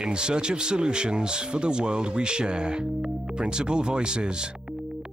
In search of solutions for the world we share. Principal Voices.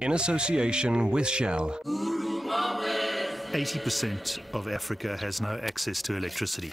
In association with Shell. 80% of Africa has no access to electricity.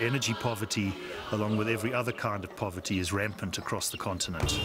Energy poverty, along with every other kind of poverty, is rampant across the continent.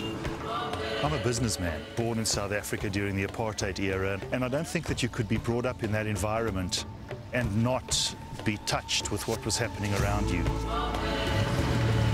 I'm a businessman, born in South Africa during the apartheid era, and I don't think that you could be brought up in that environment and not be touched with what was happening around you.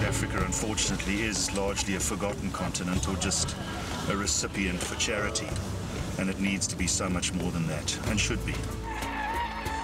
Africa, unfortunately, is largely a forgotten continent or just a recipient for charity. And it needs to be so much more than that, and should be.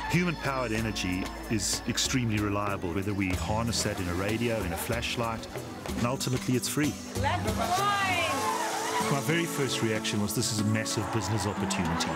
Human-powered energy is extremely reliable, whether we harness that in a radio, in a flashlight, and ultimately it's free. My very first reaction was this is a massive business opportunity.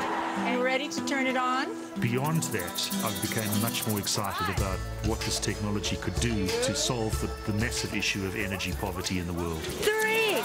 You ready to turn it on? Beyond that, I became much more excited about what this technology could do to solve the, the massive issue of energy poverty in the world. Three!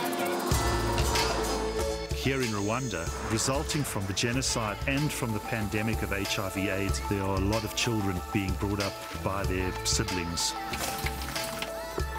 Here in Rwanda, resulting from the genocide and from the pandemic of HIV AIDS, there are a lot of children being brought up by their siblings.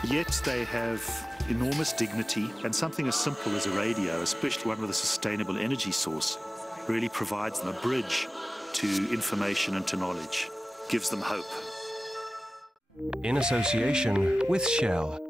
Yet they have enormous dignity and something as simple as a radio, especially one with a sustainable energy source, really provides them a bridge to information and to knowledge, gives them hope. In association with Shell.